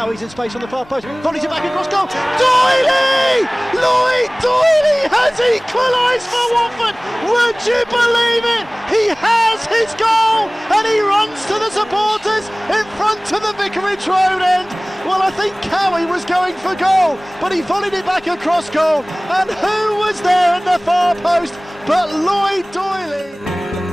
Cowie's in space on the far post. Volley's it back across goal. Doyley! Lloyd Doyley has equalised for Watford. Would you believe it? He has his goal and he runs to the supporters in front of the Vicarage Road end. Well, I think Cowie was going for goal, but he volleyed it back across goal. And who was there at the far post but Lloyd Doyley?